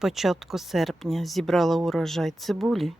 початку серпня зібрала урожай цибулі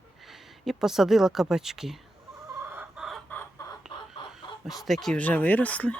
і посадила кабачки. Ось такі вже виросли.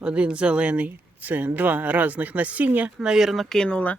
Один зелений, це два різних насіння, навірно, кинула.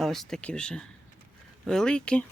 А ось такі вже великі.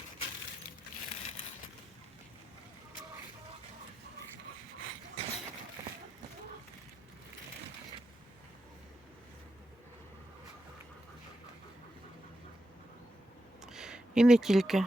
І не тільки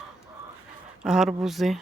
гарбузи,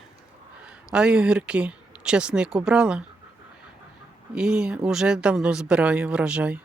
а й огірки. Часник убрала і вже давно збираю врожай.